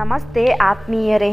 ನಮಸ್ತೆ ಆತ್ಮೀಯರೇ.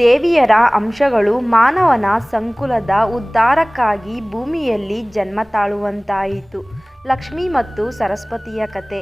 ದೇವಿಯರ ಅಂಶಗಳು ಮಾನವನ ಸಂಕುಲದ ಉದ್ಧಾರಕ್ಕಾಗಿ ಭೂಮಿಯಲ್ಲಿ ಜನ್ಮ ತಾಳುವಂತಾಯಿತು. ಲಕ್ಷ್ಮಿ ಮತ್ತು ಸರಸ್ವತಿಯ ಕತೆ.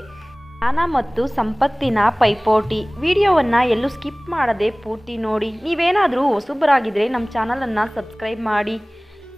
ಜ್ಞಾನ ಮತ್ತು ಸಂಪತ್ತಿನ ಪೈಪೋಟಿ. ವಿಡಿಯೋವನ್ನು ಎಲ್ಲೂ ಸ್ಕಿಪ್ ಮಾಡದೆ ಪೂರ್ತಿ ನೋಡಿ. ನೀವೇನಾದರೂ ಹೊಸಬರಾಗಿದ್ದರೆ ನಮ್ಮ ಚಾನಲನ್ನು ಸಬ್ಸ್ಕ್ರೈಬ್ ಮಾಡಿ.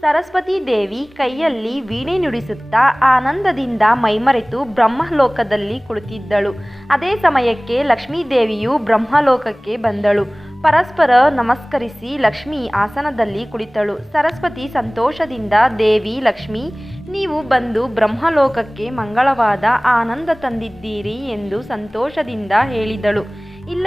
ಸರಸ್ವತಿ ದೇವಿ ಕೈಯಲ್ಲಿ ವೀಣೆ ನುಡಿಸುತ್ತಾ ಆನಂದದಿಂದ ಮೈಮರೆತು ಬ್ರಹ್ಮಲೋಕದಲ್ಲಿ ಕುಳಿತಿದ್ದಳು. ಅದೇ ಸಮಯಕ್ಕೆ ಲಕ್ಷ್ಮೀ ದೇವಿಯು ಬ್ರಹ್ಮಲೋಕಕ್ಕೆ ಬಂದಳು. ಪರಸ್ಪರ ನಮಸ್ಕರಿಸಿ ಲಕ್ಷ್ಮಿ ಆಸನದಲ್ಲಿ ಕುಳಿತಳು. ಸರಸ್ವತಿ ಸಂತೋಷದಿಂದ, ದೇವಿ, ಲಕ್ಷ್ಮಿ, ನೀವು ಬಂದು ಬ್ರಹ್ಮಲೋಕಕ್ಕೆ ಮಂಗಳವಾದ ಆನಂದ ತಂದಿದ್ದೀರಿ ಎಂದು ಸಂತೋಷದಿಂದ ಹೇಳಿದಳು. ಇಲ್ಲ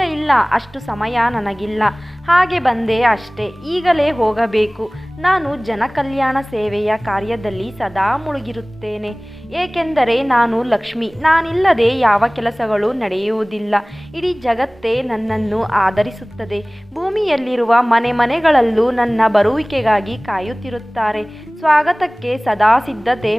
ಇಲ್ಲ, ಅಷ್ಟು ಸಮಯ ನನಗಿಲ್ಲ. ಹಾಗೆ ಬಂದೆ ಅಷ್ಟೇ, ಈಗಲೇ ಹೋಗಬೇಕು. ನಾನು ಜನಕಲ್ಯಾಣ ಸೇವೆಯ ಕಾರ್ಯದಲ್ಲಿ ಸದಾ ಮುಳುಗಿರುತ್ತೇನೆ. ಏಕೆಂದರೆ ನಾನು ಲಕ್ಷ್ಮಿ, ನಾನಿಲ್ಲದೆ ಯಾವ ಕೆಲಸಗಳು ನಡೆಯುವುದಿಲ್ಲ. ಇಡೀ ಜಗತ್ತೇ ನನ್ನನ್ನು ಆಧರಿಸುತ್ತದೆ. ಭೂಮಿಯಲ್ಲಿರುವ ಮನೆ ಮನೆಗಳಲ್ಲೂ ನನ್ನ ಬರುವಿಕೆಗಾಗಿ ಕಾಯುತ್ತಿರುತ್ತಾರೆ. ಸ್ವಾಗತಕ್ಕೆ ಸದಾ ಸಿದ್ಧತೆ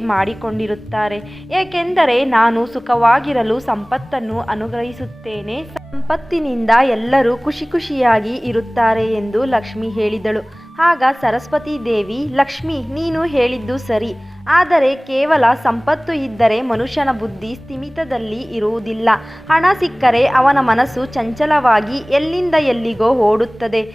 ಮಾಡಿಕೊಂಡಿರುತ್ತಾರೆ. ಏಕೆಂದರೆ ನಾನು ಸುಖವಾಗಿರಲು ಸಂಪತ್ತನ್ನು ಅನುಗ್ರಹಿಸುತ್ತೇನೆ. ಸಂಪತ್ತಿನಿಂದ ಎಲ್ಲರೂ ಖುಷಿ ಖುಷಿಯಾಗಿ ಇರುತ್ತಾರೆ ಎಂದು ಲಕ್ಷ್ಮಿ ಹೇಳಿದಳು. ಆಗ ಸರಸ್ವತಿ ದೇವಿ, ಲಕ್ಷ್ಮಿ, ನೀನು ಹೇಳಿದ್ದು ಸರಿ. ಆದರೆ ಕೇವಲ ಸಂಪತ್ತು ಇದ್ದರೆ ಮನುಷ್ಯನ ಬುದ್ಧಿ ಸ್ಥಿಮಿತದಲ್ಲಿ ಇರುವುದಿಲ್ಲ. ಹಣ ಸಿಕ್ಕರೆ ಅವನ ಮನಸ್ಸು ಚಂಚಲವಾಗಿ ಎಲ್ಲಿಂದ ಎಲ್ಲಿಗೋ ಓಡುತ್ತದೆ.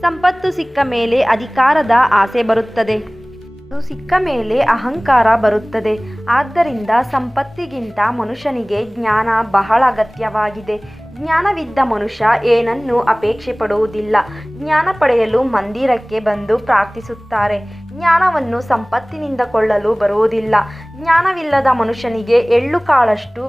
ಸಂಪತ್ತು ಸಿಕ್ಕ ಮೇಲೆ ಅಧಿಕಾರದ ಆಸೆ ಬರುತ್ತದೆ. ಅದು ಸಿಕ್ಕ ಮೇಲೆ ಅಹಂಕಾರ ಬರುತ್ತದೆ. ಆದ್ದರಿಂದ ಸಂಪತ್ತಿಗಿಂತ ಮನುಷ್ಯನಿಗೆ ಜ್ಞಾನ ಬಹಳ ಅಗತ್ಯವಾಗಿದೆ. ಜ್ಞಾನವಿದ್ದ ಮನುಷ್ಯ ಏನನ್ನೂ ಅಪೇಕ್ಷೆ ಪಡುವುದಿಲ್ಲ ಜ್ಞಾನ ಪಡೆಯಲು ಮಂದಿರಕ್ಕೆ ಬಂದು ಪ್ರಾರ್ಥಿಸುತ್ತಾರೆ. ಜ್ಞಾನವನ್ನು ಸಂಪತ್ತಿನಿಂದ ಕೊಳ್ಳಲು ಬರುವುದಿಲ್ಲ. ಜ್ಞಾನವಿಲ್ಲದ ಮನುಷ್ಯನಿಗೆ ಎಳ್ಳು ಕಾಳಷ್ಟು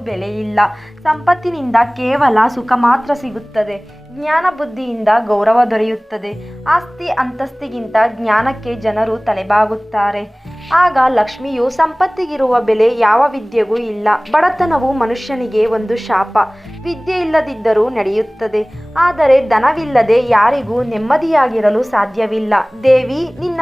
ಬೆಲೆಯಿಲ್ಲ. ಸಂಪತ್ತಿನಿಂದ ಕೇವಲ ಸುಖ ಮಾತ್ರ ಸಿಗುತ್ತದೆ. ಜ್ಞಾನ ಬುದ್ಧಿಯಿಂದ ಗೌರವ ದೊರೆಯುತ್ತದೆ. ಆಸ್ತಿ ಅಂತಸ್ತಿಗಿಂತ ಜ್ಞಾನಕ್ಕೆ ಜನರು ತಲೆಬಾಗುತ್ತಾರೆ. ಆಗ ಲಕ್ಷ್ಮಿಯು ಸಂಪತ್ತಿಗಿರುವ ಬೆಲೆ ಯಾವ ವಿದ್ಯೆಗೂ ಇಲ್ಲ. ಬಡತನವು ಮನುಷ್ಯನಿಗೆ ಒಂದು ಶಾಪ. ವಿದ್ಯೆ ಇಲ್ಲದಿದ್ದರೂ ನಡೆಯುತ್ತದೆ. ಆದರೆ ಧನವಿಲ್ಲದೆ ಯಾರಿಗೂ ನೆಮ್ಮದಿಯಾಗಿರಲು ಸಾಧ್ಯವಿಲ್ಲ. ದೇವಿ, ನಿನ್ನ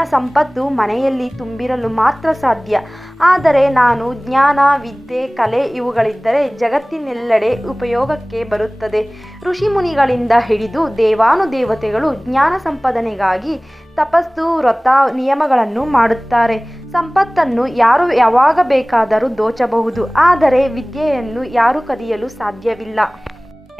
ಸಂಪತ್ತು ಮನೆಯಲ್ಲಿ ತುಂಬಿರಲು ಮಾತ್ರ ಸಾಧ್ಯ. ಆದರೆ ನಾನು ಜ್ಞಾನ, ವಿದ್ಯೆ, ಕಲೆ ಇವುಗಳಿದ್ದರೆ ಜಗತ್ತಿನೆಲ್ಲೆಡೆ ಉಪಯೋಗಕ್ಕೆ ಬರುತ್ತದೆ. ಋಷಿಮುನಿಗಳಿಂದ ಹಿಡಿದು ದೇವಾನುದೇವತೆಗಳು ಜ್ಞಾನ ಸಂಪಾದನೆಗಾಗಿ ತಪಸ್ಸು, ವ್ರತ, ನಿಯಮಗಳನ್ನು ಮಾಡುತ್ತಾರೆ. ಸಂಪತ್ತನ್ನು ಯಾರು ಯಾವಾಗ ಬೇಕಾದರೂ ದೋಚಬಹುದು, ಆದರೆ ವಿದ್ಯೆಯನ್ನು ಯಾರು ಕದಿಯಲು ಸಾಧ್ಯವಿಲ್ಲ.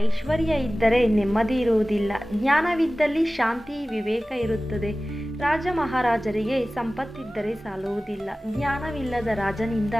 ಐಶ್ವರ್ಯ ಇದ್ದರೆ ನೆಮ್ಮದಿ ಇರುವುದಿಲ್ಲ. ಜ್ಞಾನವಿದ್ದಲ್ಲಿ ಶಾಂತಿ, ವಿವೇಕ ಇರುತ್ತದೆ. ರಾಜ ಮಹಾರಾಜರಿಗೆ ಸಂಪತ್ತಿದ್ದರೆ ಸಾಲುವುದಿಲ್ಲ. ಜ್ಞಾನವಿಲ್ಲದ ರಾಜನಿಂದ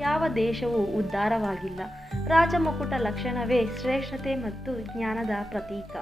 ಯಾವ ದೇಶವೂ ಉದ್ಧಾರವಾಗಿಲ್ಲ. ರಾಜಮುಕುಟ ಲಕ್ಷಣವೇ ಶ್ರೇಷ್ಠತೆ ಮತ್ತು ಜ್ಞಾನದ ಪ್ರತೀಕ.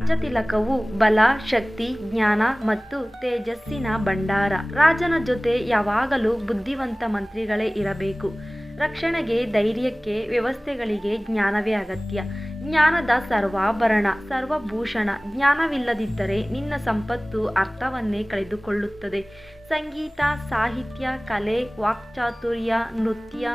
ರಾಜತಿಲಕವು ಬಲ, ಶಕ್ತಿ, ಜ್ಞಾನ ಮತ್ತು ತೇಜಸ್ಸಿನ ಭಂಡಾರ. ರಾಜನ ಜೊತೆ ಯಾವಾಗಲೂ ಬುದ್ಧಿವಂತ ಮಂತ್ರಿಗಳೇ ಇರಬೇಕು. ರಕ್ಷಣೆಗೆ, ಧೈರ್ಯಕ್ಕೆ, ವ್ಯವಸ್ಥೆಗಳಿಗೆ ಜ್ಞಾನವೇ ಅಗತ್ಯ. ಜ್ಞಾನದ ಸರ್ವಾಭರಣ, ಸರ್ವಭೂಷಣ, ಜ್ಞಾನವಿಲ್ಲದಿದ್ದರೆ ನಿನ್ನ ಸಂಪತ್ತು ಅರ್ಥವನ್ನೇ ಕಳೆದುಕೊಳ್ಳುತ್ತದೆ. ಸಂಗೀತ, ಸಾಹಿತ್ಯ, ಕಲೆ, ವಾಕ್ಚಾತುರ್ಯ, ನೃತ್ಯ,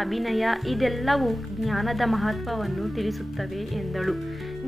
ಅಭಿನಯ ಇದೆಲ್ಲವೂ ಜ್ಞಾನದ ಮಹತ್ವವನ್ನು ತಿಳಿಸುತ್ತವೆ ಎಂದಳು.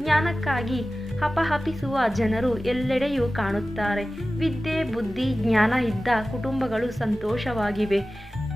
ಜ್ಞಾನಕ್ಕಾಗಿ ಹಪಹಪಿಸುವ ಜನರು ಎಲ್ಲೆಡೆಯೂ ಕಾಣುತ್ತಾರೆ. ವಿದ್ಯೆ, ಬುದ್ಧಿ, ಜ್ಞಾನ ಇದ್ದ ಕುಟುಂಬಗಳು ಸಂತೋಷವಾಗಿವೆ.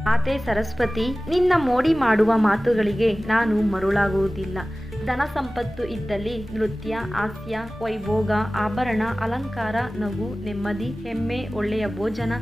ಮಾತೆ ಸರಸ್ವತಿ, ನಿನ್ನ ಮೋಡಿ ಮಾಡುವ ಮಾತುಗಳಿಗೆ ನಾನು ಮರುಳಾಗುವುದಿಲ್ಲ. ಧನ ಸಂಪತ್ತು ಇದ್ದಲ್ಲಿ ನೃತ್ಯ, ಹಾಸ್ಯ, ವೈಭೋಗ, ಆಭರಣ, ಅಲಂಕಾರ, ನಗು, ನೆಮ್ಮದಿ, ಹೆಮ್ಮೆ, ಒಳ್ಳೆಯ ಭೋಜನ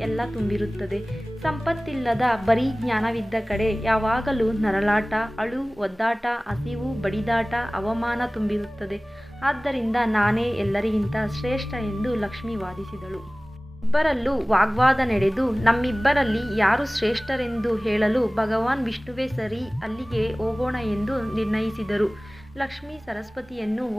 ಎಲ್ಲ ತುಂಬಿರುತ್ತದೆ. ಸಂಪತ್ತಿಲ್ಲದ ಬರೀ ಜ್ಞಾನವಿದ್ದ ಕಡೆ ಯಾವಾಗಲೂ ನರಳಾಟ, ಅಳು, ಒದ್ದಾಟ, ಹಸಿವು, ಬಡಿದಾಟ, ಅವಮಾನ ತುಂಬಿರುತ್ತದೆ. ಆದ್ದರಿಂದ ನಾನೇ ಎಲ್ಲರಿಗಿಂತ ಶ್ರೇಷ್ಠ ಎಂದು ಲಕ್ಷ್ಮಿ ವಾದಿಸಿದಳು. ಇಬ್ಬರಲ್ಲೂ ವಾಗ್ವಾದ ನಡೆದು ನಮ್ಮಿಬ್ಬರಲ್ಲಿ ಯಾರು ಶ್ರೇಷ್ಠರೆಂದು ಹೇಳಲು ಭಗವಾನ್ ವಿಷ್ಣುವೇ ಸರಿ ಅಲ್ಲಿಗೆ ಹೋಗೋಣ ಎಂದು ನಿರ್ಣಯಿಸಿದರು. ಲಕ್ಷ್ಮೀ ಸರಸ್ವತಿಯನ್ನು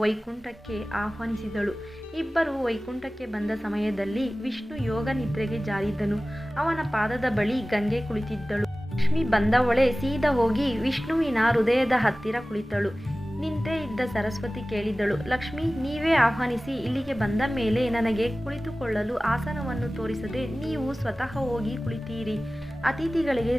ವೈಕುಂಠಕ್ಕೆ ಆಹ್ವಾನಿಸಿದಳು. ಇಬ್ಬರು ವೈಕುಂಠಕ್ಕೆ ಬಂದ ಸಮಯದಲ್ಲಿ ವಿಷ್ಣು ಯೋಗ ನಿದ್ರೆಗೆ ಜಾರಿದ್ದನು. ಅವನ ಪಾದದ ಬಳಿ ಗಂಗೆ ಕುಳಿತಿದ್ದಳು. ಲಕ್ಷ್ಮಿ ಬಂದವಳೆ ಸೀದಾ ಹೋಗಿ ವಿಷ್ಣುವಿನ ಹೃದಯದ ಹತ್ತಿರ ಕುಳಿತಳು. ನಿಂತೇ ಇದ್ದ ಸರಸ್ವತಿ ಕೇಳಿದಳು ಲಕ್ಷ್ಮಿ, ನೀವೇ ಆಹ್ವಾನಿಸಿ, ಇಲ್ಲಿಗೆ ಬಂದ ಮೇಲೆ ನನಗೆ ಕುಳಿತುಕೊಳ್ಳಲು ಆಸನವನ್ನು ತೋರಿಸದೆ ನೀವು ಸ್ವತಃ ಹೋಗಿ ಕುಳಿತೀರಿ. ಅತಿಥಿಗಳಿಗೆ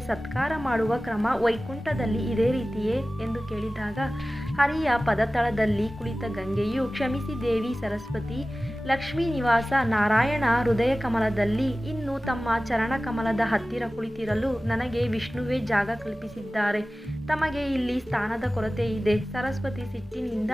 ಸತ್ಕಾರ ಮಾಡುವ ಕ್ರಮ ವೈಕುಂಠದಲ್ಲಿ ಇದೇ ರೀತಿಯೇ ಎಂದು ಕೇಳಿದಾಗ, ಹರಿಯ ಪದತಳದಲ್ಲಿ ಕುಳಿತ ಗಂಗೆಯು ಕ್ಷಮಿಸಿ ದೇವಿ ಸರಸ್ವತಿ ಲಕ್ಷ್ಮೀ ನಿವಾಸ ನಾರಾಯಣ ಹೃದಯ ಕಮಲದಲ್ಲಿ ಇನ್ನು ತಮ್ಮ ಚರಣ ಕಮಲದ ಹತ್ತಿರ ಕುಳಿತಿರಲು ನನಗೆ ವಿಷ್ಣುವೇ ಜಾಗ ಕಲ್ಪಿಸಿದ್ದಾರೆ. ತಮಗೆ ಇಲ್ಲಿ ಸ್ಥಾನದ ಕೊರತೆ ಇದೆ. ಸರಸ್ವತಿ ಸಿಟ್ಟಿನಿಂದ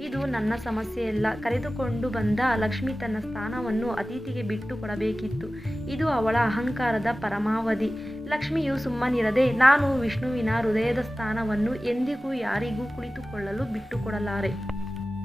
ಇದು ನನ್ನ ಸಮಸ್ಯೆಯಲ್ಲ. ಕರೆದುಕೊಂಡು ಬಂದ ಲಕ್ಷ್ಮಿ ತನ್ನ ಸ್ಥಾನವನ್ನು ಅತಿಥಿಗೆ ಬಿಟ್ಟು ಕೊಡಬೇಕಿತ್ತು. ಇದು ಅವಳ ಅಹಂಕಾರದ ಪರಮಾವಧಿ. ಲಕ್ಷ್ಮಿಯು ಸುಮ್ಮನಿರದೆ ನಾನು ವಿಷ್ಣುವಿನ ಹೃದಯದ ಸ್ಥಾನವನ್ನು ಎಂದಿಗೂ ಯಾರಿಗೂ ಕುಳಿತುಕೊಳ್ಳಲು ಬಿಟ್ಟುಕೊಡಲಾರೆ.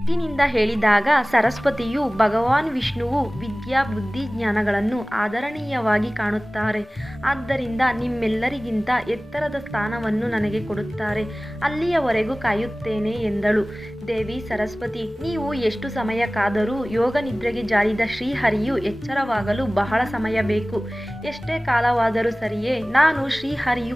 ಸಿಟ್ಟಿನಿಂದ ಹೇಳಿದಾಗ ಸರಸ್ವತಿಯು ಭಗವಾನ್ ವಿಷ್ಣುವು ವಿದ್ಯಾ, ಬುದ್ಧಿ, ಜ್ಞಾನಗಳನ್ನು ಆದರಣೀಯವಾಗಿ ಕಾಣುತ್ತಾರೆ. ಆದ್ದರಿಂದ ನಿಮ್ಮೆಲ್ಲರಿಗಿಂತ ಎತ್ತರದ ಸ್ಥಾನವನ್ನು ನನಗೆ ಕೊಡುತ್ತಾರೆ. ಅಲ್ಲಿಯವರೆಗೂ ಕಾಯುತ್ತೇನೆ ಎಂದಳು. ದೇವಿ ಸರಸ್ವತಿ, ನೀವು ಎಷ್ಟು ಸಮಯಕ್ಕಾದರೂ ಯೋಗ ನಿದ್ರೆಗೆ ಜಾರಿದ ಶ್ರೀಹರಿಯು ಎಚ್ಚರವಾಗಲು ಬಹಳ ಸಮಯ ಬೇಕು. ಎಷ್ಟೇ ಕಾಲವಾದರೂ ಸರಿಯೇ, ನಾನು ಶ್ರೀಹರಿಯು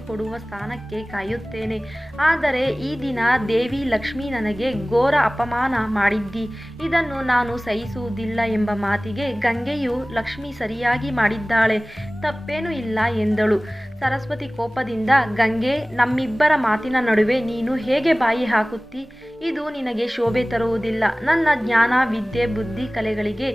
ಕೊಡುವ ಸ್ಥಾನಕ್ಕೆ ಕಾಯುತ್ತೇನೆ. ಆದರೆ ಈ ದಿನ ದೇವಿ ಲಕ್ಷ್ಮಿ ನನಗೆ ಘೋರ ಅಪಮಾನ ಮಾಡಿದ್ದಿ. ಇದನ್ನು ನಾನು ಸಹಿಸುವುದಿಲ್ಲ ಎಂಬ ಮಾತಿಗೆ ಗಂಗೆಯು ಲಕ್ಷ್ಮಿ ಸರಿಯಾಗಿ ಮಾಡಿದ್ದಾಳೆ. ತಪ್ಪೇನೂ ಇಲ್ಲ ಎಂದಳು. ಸರಸ್ವತಿ ಕೋಪದಿಂದ, ಗಂಗೆ, ನಮ್ಮಿಬ್ಬರ ಮಾತಿನ ನಡುವೆ ನೀನು ಹೇಗೆ ಬಾಯಿ ಹಾಕುತ್ತಿ? ಇದು ನಿನಗೆ ಶೋಭೆ ತರುವುದಿಲ್ಲ. ನನ್ನ ಜ್ಞಾನ, ವಿದ್ಯೆ, ಬುದ್ಧಿ ಕಲೆಗಳಿಗೆ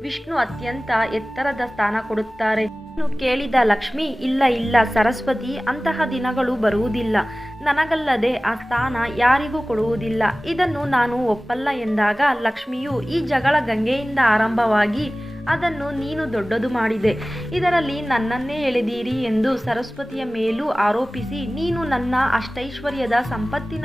ವಿಷ್ಣು ಅತ್ಯಂತ ಎತ್ತರದ ಸ್ಥಾನ ಕೊಡುತ್ತಾರೆ. ಕೇಳಿದ ಲಕ್ಷ್ಮಿ, ಇಲ್ಲ ಇಲ್ಲ, ಸರಸ್ವತಿ, ಅಂತಹ ದಿನಗಳು ಬರುವುದಿಲ್ಲ. ನನಗಲ್ಲದೆ ಆ ಸ್ಥಾನ ಯಾರಿಗೂ ಕೊಡುವುದಿಲ್ಲ. ಇದನ್ನು ನಾನು ಒಪ್ಪಲ್ಲ ಎಂದಾಗ ಲಕ್ಷ್ಮಿಯು ಈ ಜಗಳ ಗಂಗೆಯಿಂದ ಆರಂಭವಾಗಿ ಅದನ್ನು ನೀನು ದೊಡ್ಡದು ಮಾಡಿದೆ. ಇದರಲ್ಲಿ ನನ್ನನ್ನೇ ಎಳೆದೀರಿ ಎಂದು ಸರಸ್ವತಿಯ ಮೇಲೂ ಆರೋಪಿಸಿ ನೀನು ನನ್ನ ಅಷ್ಟೈಶ್ವರ್ಯದ ಸಂಪತ್ತಿನ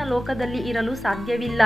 ಲೋಕದಲ್ಲಿ ಇರಲು ಸಾಧ್ಯವಿಲ್ಲ.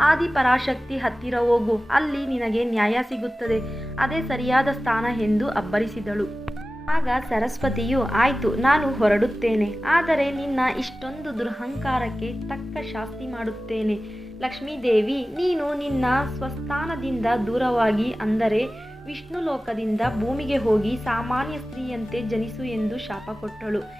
ಆದಿ ಪರಾಶಕ್ತಿ ಹತ್ತಿರ ಹೋಗು, ಅಲ್ಲಿ ನಿನಗೆ ನ್ಯಾಯ ಸಿಗುತ್ತದೆ. ಅದೇ ಸರಿಯಾದ ಸ್ಥಾನ ಎಂದು ಅಬ್ಬರಿಸಿದಳು. ಆಗ ಸರಸ್ವತಿಯು, ಆಯ್ತು, ನಾನು ಹೊರಡುತ್ತೇನೆ. ಆದರೆ ನಿನ್ನ ಇಷ್ಟೊಂದು ದುರಹಂಕಾರಕ್ಕೆ ತಕ್ಕ ಶಾಸ್ತಿ ಮಾಡುತ್ತೇನೆ. ಲಕ್ಷ್ಮೀದೇವಿ, ನೀನು ನಿನ್ನ ಸ್ವಸ್ಥಾನದಿಂದ ದೂರವಾಗಿ ಅಂದರೆ ವಿಷ್ಣು ಲೋಕದಿಂದ ಭೂಮಿಗೆ ಹೋಗಿ ಸಾಮಾನ್ಯ ಸ್ತ್ರೀಯಂತೆ ಜನಿಸು ಎಂದು ಶಾಪ ಕೊಟ್ಟಳು.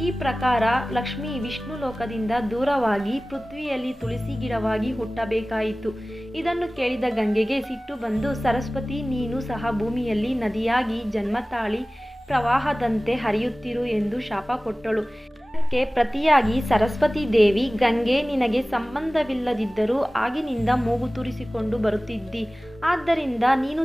ಈ ಪ್ರಕಾರ ಲಕ್ಷ್ಮಿ ವಿಷ್ಣು ಲೋಕದಿಂದ ದೂರವಾಗಿ ಪೃಥ್ವಿಯಲ್ಲಿ ತುಳಸಿ ಗಿಡವಾಗಿ ಹುಟ್ಟಬೇಕಾಯಿತು. ಇದನ್ನು ಕೇಳಿದ ಗಂಗೆಗೆ ಸಿಟ್ಟು ಬಂದು, ಸರಸ್ವತಿ, ನೀನು ಸಹ ಭೂಮಿಯಲ್ಲಿ ನದಿಯಾಗಿ ಜನ್ಮ ತಾಳಿ ಪ್ರವಾಹದಂತೆ ಹರಿಯುತ್ತಿರು ಎಂದು ಶಾಪ ಕೊಟ್ಟಳು. ಇದಕ್ಕೆ ಪ್ರತಿಯಾಗಿ ಸರಸ್ವತಿ ದೇವಿ, ಗಂಗೆ, ನಿನಗೆ ಸಂಬಂಧವಿಲ್ಲದಿದ್ದರೂ ಆಗಿನಿಂದ ಮೂಗು ತೂರಿಸಿಕೊಂಡು ಬರುತ್ತಿದ್ದಿ. ಆದ್ದರಿಂದ ನೀನು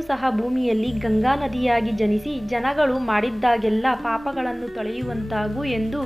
ಸಹ ಭೂಮಿಯಲ್ಲಿ ಗಂಗಾ ನದಿಯಾಗಿ ಜನಿಸಿ ಜನಗಳು ಮಾಡಿದ್ದಾಗೆಲ್ಲ ಪಾಪಗಳನ್ನು ತೊಳೆಯುವಂತಾಗು ಎಂದು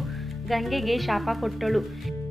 ಗಂಗೆಗೆ ಶಾಪ ಕೊಟ್ಟಳು.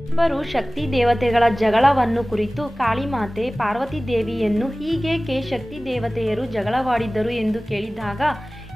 ಇಬ್ಬರು ಶಕ್ತಿ ದೇವತೆಗಳ ಜಗಳವನ್ನು ಕುರಿತು ಕಾಳಿಮಾತೆ ಪಾರ್ವತಿ ದೇವಿಯನ್ನು ಹೀಗೇಕೆ ಶಕ್ತಿ ದೇವತೆಯರು ಜಗಳವಾಡಿದ್ದರು ಎಂದು ಕೇಳಿದಾಗ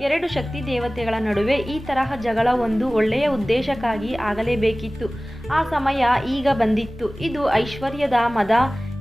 ಎರಡು ಶಕ್ತಿ ದೇವತೆಗಳ ನಡುವೆ ಈ ತರಹ ಜಗಳ ಒಂದು ಒಳ್ಳೆಯ ಉದ್ದೇಶಕ್ಕಾಗಿ ಆಗಲೇಬೇಕಿತ್ತು. ಆ ಸಮಯ ಈಗ ಬಂದಿತ್ತು. ಇದು ಐಶ್ವರ್ಯದ ಮದ,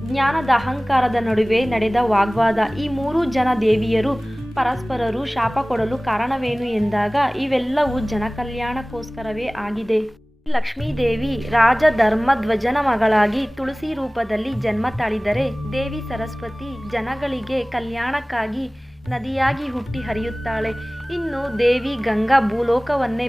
ಜ್ಞಾನದ ಅಹಂಕಾರದ ನಡುವೆ ನಡೆದ ವಾಗ್ವಾದ. ಈ ಮೂರು ಜನ ದೇವಿಯರು ಪರಸ್ಪರರು ಶಾಪ ಕೊಡಲು ಕಾರಣವೇನು ಎಂದಾಗ ಇವೆಲ್ಲವೂ ಜನಕಲ್ಯಾಣಕ್ಕೋಸ್ಕರವೇ ಆಗಿದೆ. ಲಕ್ಷ್ಮೀದೇವಿ ರಾಜ ಧರ್ಮಧ್ವಜನ ಮಗಳಾಗಿ ತುಳಸಿ ರೂಪದಲ್ಲಿ ಜನ್ಮ ತಾಳಿದರೆ ದೇವಿ ಸರಸ್ವತಿ ಜನಗಳಿಗೆ ಕಲ್ಯಾಣಕ್ಕಾಗಿ ನದಿಯಾಗಿ ಹುಟ್ಟಿ ಹರಿಯುತ್ತಾಳೆ. ಇನ್ನು ದೇವಿ ಗಂಗಾ ಭೂಲೋಕವನ್ನೇ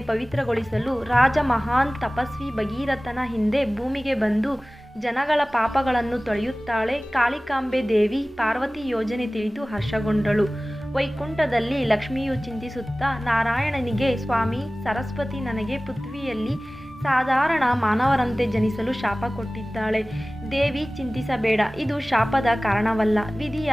ಪವಿತ್ರಗೊಳಿಸಲು ರಾಜ ಮಹಾನ್ ತಪಸ್ವಿ ಭಗೀರಥನ ಹಿಂದೆ ಭೂಮಿಗೆ ಬಂದು ಜನಗಳ ಪಾಪಗಳನ್ನು ತೊಳೆಯುತ್ತಾಳೆ. ಕಾಳಿಕಾಂಬೆ ದೇವಿ ಪಾರ್ವತಿ ಯೋಜನೆ ತಿಳಿದು ಹರ್ಷಗೊಂಡಳು. ವೈಕುಂಠದಲ್ಲಿ ಲಕ್ಷ್ಮಿಯು ಚಿಂತಿಸುತ್ತಾ, ನಾರಾಯಣನಿಗೆ, ಸ್ವಾಮಿ, ಸರಸ್ವತಿ ನನಗೆ ಪೃಥ್ವಿಯಲ್ಲಿ ಸಾಧಾರಣ ಮಾನವರಂತೆ ಜನಿಸಲು ಶಾಪ ಕೊಟ್ಟಿದ್ದಾಳೆ. ದೇವಿ, ಚಿಂತಿಸಬೇಡ. ಇದು ಶಾಪದ ಕಾರಣವಲ್ಲ. ವಿಧಿಯ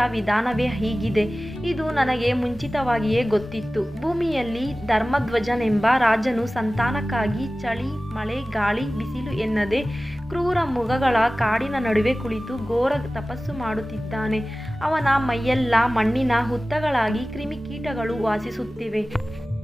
ವಿಧಾನವೇ ಹೀಗಿದೆ. ಇದು ನನಗೆ ಮುಂಚಿತವಾಗಿಯೇ ಗೊತ್ತಿತ್ತು. ಭೂಮಿಯಲ್ಲಿ ಧರ್ಮಧ್ವಜನೆಂಬ ರಾಜನು ಸಂತಾನಕ್ಕಾಗಿ ಚಳಿ, ಮಳೆ, ಗಾಳಿ, ಬಿಸಿಲು ಎನ್ನದೆ ಕ್ರೂರ ಮುಖಗಳ ಕಾಡಿನ ನಡುವೆ ಕುಳಿತು ಘೋರ ತಪಸ್ಸು ಮಾಡುತ್ತಿದ್ದಾನೆ. ಅವನ ಮೈಯೆಲ್ಲ ಮಣ್ಣಿನ ಹುತ್ತಗಳಾಗಿ ಕ್ರಿಮಿಕೀಟಗಳು ವಾಸಿಸುತ್ತಿವೆ.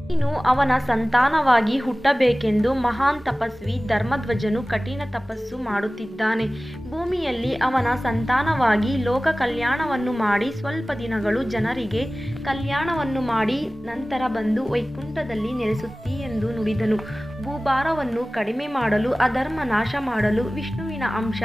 ನೀನು ಅವನ ಸಂತಾನವಾಗಿ ಹುಟ್ಟಬೇಕೆಂದು ಮಹಾನ್ ತಪಸ್ವಿ ಧರ್ಮಧ್ವಜನು ಕಠಿಣ ತಪಸ್ಸು ಮಾಡುತ್ತಿದ್ದಾನೆ. ಭೂಮಿಯಲ್ಲಿ ಅವನ ಸಂತಾನವಾಗಿ ಲೋಕ ಕಲ್ಯಾಣವನ್ನು ಮಾಡಿ ಸ್ವಲ್ಪ ದಿನಗಳು ಜನರಿಗೆ ಕಲ್ಯಾಣವನ್ನು ಮಾಡಿ ನಂತರ ಬಂದು ವೈಕುಂಠದಲ್ಲಿ ನೆಲೆಸುತ್ತಿ ಎಂದು ನುಡಿದನು. ಭೂಭಾರವನ್ನು ಕಡಿಮೆ ಮಾಡಲು, ಅಧರ್ಮ ನಾಶ ಮಾಡಲು ವಿಷ್ಣುವಿನ ಅಂಶ,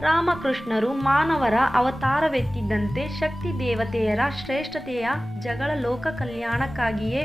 ರಾಮಕೃಷ್ಣರು ಮಾನವರ ಅವತಾರವೆತ್ತಿದ್ದಂತೆ ಶಕ್ತಿ ದೇವತೆಯರ ಶ್ರೇಷ್ಠತೆಯ ಜಗಳ ಲೋಕ ಕಲ್ಯಾಣಕ್ಕಾಗಿಯೇ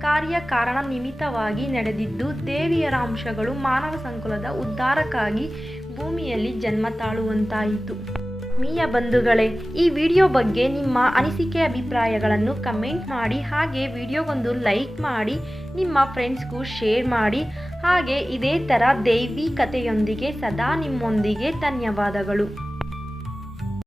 ಕಾರ್ಯ ಕಾರಣ ನಿಮಿತ್ತವಾಗಿ ನಡೆದಿದ್ದು, ದೇವಿಯರ ಅಂಶಗಳು ಮಾನವ ಸಂಕುಲದ ಉದ್ಧಾರಕ್ಕಾಗಿ ಭೂಮಿಯಲ್ಲಿ ಜನ್ಮ ತಾಳುವಂತಾಯಿತು. ಮೀಯ ಬಂಧುಗಳೇ, ಈ ವಿಡಿಯೋ ಬಗ್ಗೆ ನಿಮ್ಮ ಅನಿಸಿಕೆ ಅಭಿಪ್ರಾಯಗಳನ್ನು ಕಮೆಂಟ್ ಮಾಡಿ, ಹಾಗೆ ವಿಡಿಯೋಗೊಂದು ಲೈಕ್ ಮಾಡಿ, ನಿಮ್ಮ ಫ್ರೆಂಡ್ಸ್ಗೂ ಶೇರ್ ಮಾಡಿ, ಹಾಗೆ ಇದೇ ಥರ ದೈವಿ ಕಥೆಯೊಂದಿಗೆ ಸದಾ ನಿಮ್ಮೊಂದಿಗೆ ಧನ್ಯವಾದಗಳು.